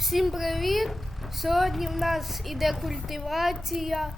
Всім привіт! Сьогодні в нас іде культивація.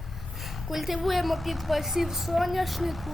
Культивуємо під посів соняшнику.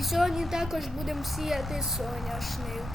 І сьогодні також будемо сіяти соняшник.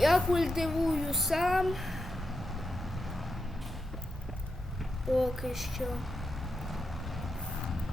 Я культивую сам. Поки що.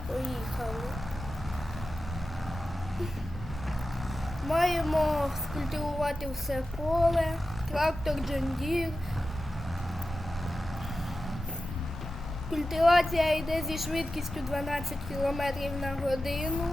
Поїхали. Маємо скультивувати все поле, трактор John Культивація йде зі швидкістю 12 км на годину.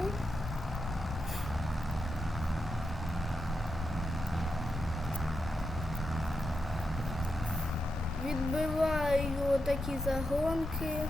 Відбиваю такі загонки.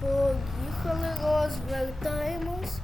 Поїхали, розвертаємось.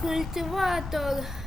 Культиватор.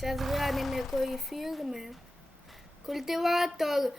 Зараз глянемо якої фірми. Культиватор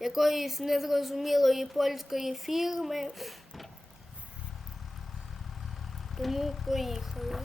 якоїсь незрозумілої польської фірми. Тому поїхали.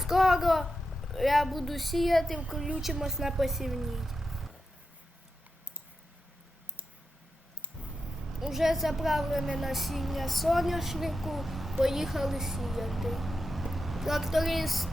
Скоро я буду сіяти, включимось на посівній. Уже заправлене насіння соняшнику, поїхали сіяти. Тракторист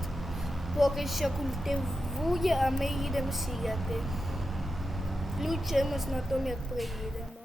поки що культивує, а ми їдемо сіяти. Включимось на тому, як приїдемо.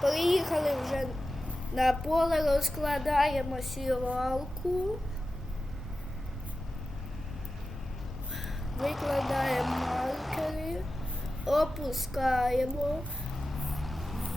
Приїхали вже на поле, розкладаємо сівалку. Викладаємо маркери, опускаємо,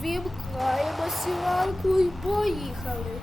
вімкаємо сівалку і поїхали.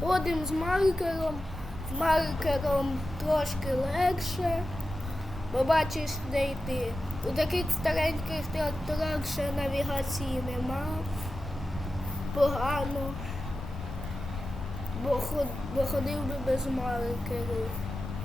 Ходимо з маркером, з маркером трошки легше, бо бачиш, де йти. У таких стареньких тракторах ще навігації нема. Погано, бо, ход, бо ходив би без маркеру.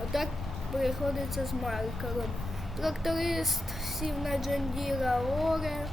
Отак приходиться з маркером. Тракторист сів на Джандіра Оре.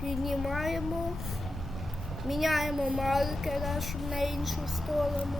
Піднімаємо, міняємо маркера, на іншу сторону.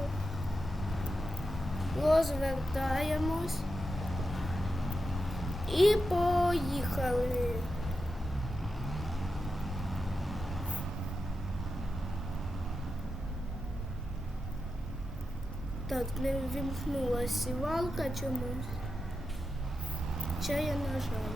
Розвертаємось. І поїхали. Так, не вімкнулася сівалка чомусь. Чи я нажав.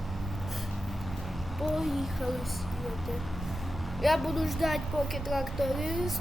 Поїхали сіяти. Я буду ждати, поки тракторист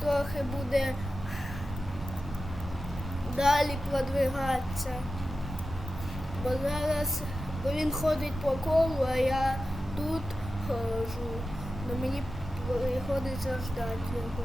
трохи буде далі продвигатися. Бо зараз, бо він ходить по колу, а я тут хожу. Ну мені приходиться ждати його.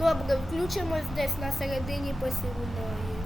Добре, включимось десь на середині посівної.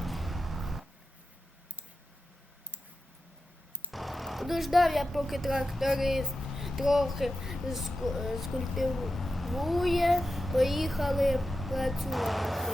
Дождав я, поки тракторист трохи ску- скультивує, поїхали працювати.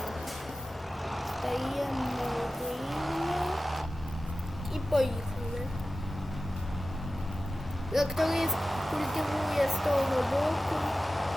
Стаємо і поїхали. Тракторист культивує з того боку,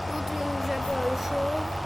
тут він вже пройшов.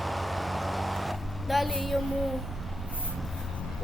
Далі йому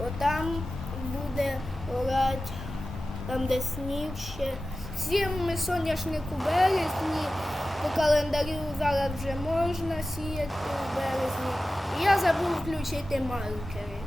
отам буде орати, там де сніг ще. Сіємо соняшник у березні, по календарю зараз вже можна сіяти у березні. І я забув включити маркери.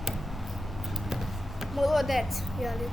Молодець, Ялик.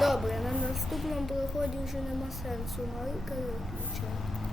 Добре, на наступному проході вже нема сенсу маркери включати.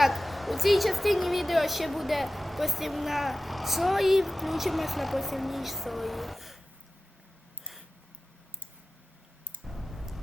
Так, у цій частині відео ще буде посівна сої, включимось на посівній сої.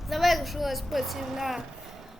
Завершилась посівна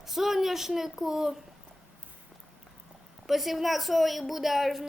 соняшнику. Посівна сої буде аж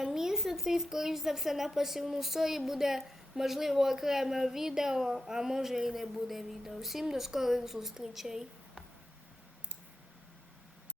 в місяці. Скоріш за все, на посівну сої буде можливо окреме відео, а може і не буде відео. Всім до скорих зустрічей.